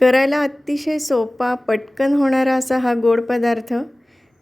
करायला अतिशय सोपा पटकन होणारा असा हा गोड पदार्थ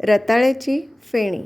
रताळ्याची फेणी.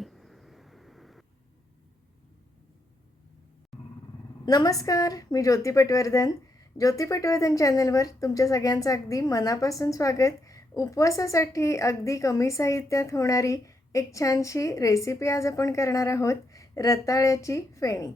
नमस्कार मी ज्योती पटवर्धन. ज्योती पटवर्धन चॅनलवर तुमच्या सगळ्यांचं अगदी मनापासून स्वागत. उपवासासाठी अगदी कमी साहित्यात होणारी एक छानशी रेसिपी आज आपण करणार आहोत रताळ्याची फेणी.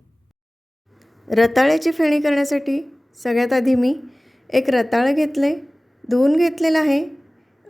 रताळ्याची फेणी करण्यासाठी सगळ्यात आधी मी एक रताळं घेतलं आहे धुवून घेतलेलं आहे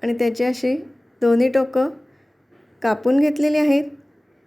आणि त्याची अशी दोन्ही टोकं कापून घेतलेली आहेत.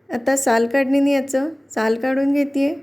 आता साल काढणीने याचं साल काढून घेते आहे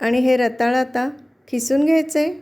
आणि हे रताळं आता खिसून घ्यायचं आहे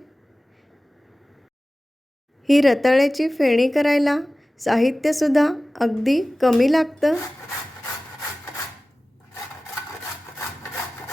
ही रताळ्याची फेणी करायला साहित्यसुद्धा अगदी कमी लागतं.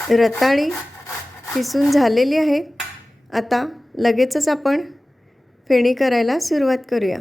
रताळी किसून झालेली आहे आता लगेचच आपण फेणी करायला सुरुवात करूया.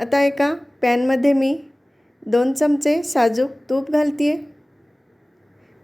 आता एका पॅनमध्ये मी दोन चमचे साजूक तूप घालते आहे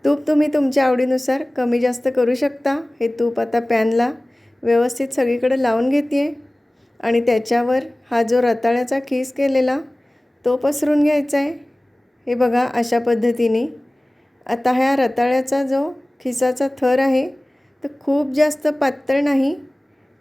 तूप तुम्ही तुमच्या आवडीनुसार कमी जास्त करू शकता. हे तूप आता पॅनला व्यवस्थित सगळीकडे लावून घेते आहे आणि त्याच्यावर हा जो रताळ्याचा खीस केलेला तो पसरून घ्यायचा आहे हे बघा अशा पद्धतीने. आता ह्या रताळ्याचा जो खिसाचा थर आहे तो खूप जास्त पातळ नाही.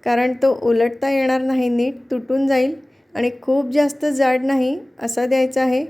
कारण तो उलटता येणार नाही नीट तुटून जाईल आणि खूप जास्त जाड नाही असा द्यायचा आहे.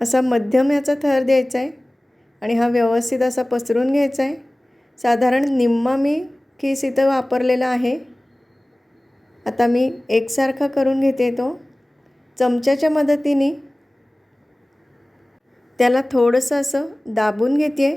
असा मध्यम याचा थर द्यायचा आहे आणि हा व्यवस्थित असा पसरून घ्यायचा आहे. साधारण निम्मा मी खीस इथं वापरलेला आहे. आता मी एकसारखा करून घेते तो. चमच्याच्या मदतीने. त्याला थोडंसं असं दाबून घेते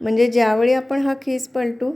म्हणजे ज्यावेळी आपण हा खीस पलटू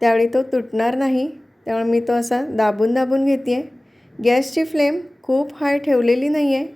त्यावेळी तो तुटणार नाही. त्यामुळे मी तो असा दाबून दाबून घेते आहे गॅसची फ्लेम खूप हाय ठेवलेली नाही आहे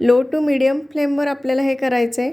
लो टू मिडियम फ्लेमवर आपल्याला हे करायचं आहे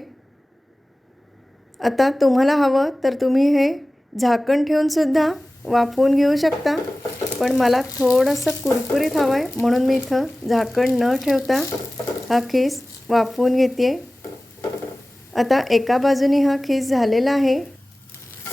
आता तुम्हाला हवं तर तुम्ही हे झाकण ठेवूनसुद्धा वाफवून घेऊ शकता. पण मला थोडंसं कुरकुरीत हवं आहे म्हणून मी इथं झाकण न ठेवता हा खीस वाफवून घेते आता एका बाजूने हा खीस झालेला आहे.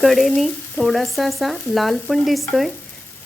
कडेनी थोडासा असा लाल पण दिसतोय.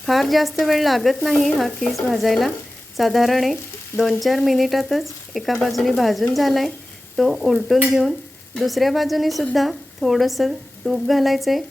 फार जास्त वेळ लागत नाही हा खीस भाजायला. साधारण एक दोन चार मिनिटातच एका बाजूने भाजून झाला आहे तो उलटून घेऊन दुसऱ्या बाजूनेसुद्धा थोडंसं तूप घालायचं आहे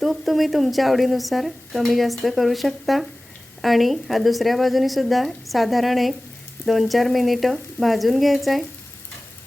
तूप तुम्ही तुमच्या आवडीनुसार कमी जास्त करू शकता. आणि हा दुसऱ्या बाजूनेसुद्धा साधारण एक दोन चार मिनिटं भाजून घ्यायचं आहे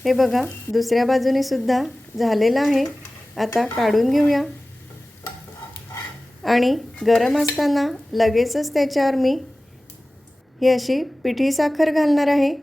हे बघा दुसऱ्या बाजूनेसुद्धा झालेलं आहे. आता काढून घेऊया. आणि गरम असताना लगेचच त्याच्यावर मी ही अशी पिठी साखर घालणार आहे.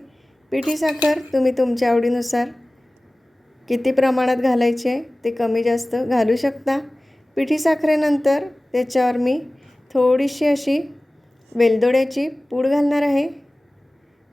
पिठी साखर तुम्ही तुमच्या आवडीनुसार किती प्रमाणात घालायची आहे ते कमी जास्त घालू शकता. पिठी साखरेनंतर त्याच्यावर मी थोडीशी अशी वेलदोड्याची पूड घालणार आहे.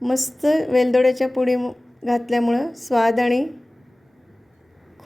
मस्त वेलदोड्याच्या पुडी घातल्यामुळं स्वाद आणि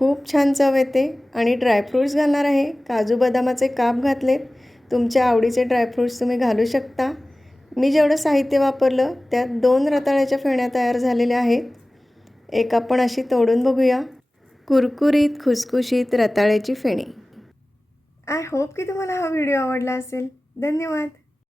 खूप छान चव येते आणि ड्रायफ्रूट्स घालणार आहे. काजू बदामाचे काप घातलेत. तुमच्या आवडीचे ड्रायफ्रूट्स तुम्ही घालू शकता. मी जेवढं साहित्य वापरलं त्यात दोन रताळ्याच्या फेण्या तयार झालेल्या आहेत. एक आपण अशी तोडून बघूया. कुरकुरीत खुसखुशीत रताळ्याची फेणी. आय होप की तुम्हाला हा व्हिडिओ आवडला असेल. धन्यवाद.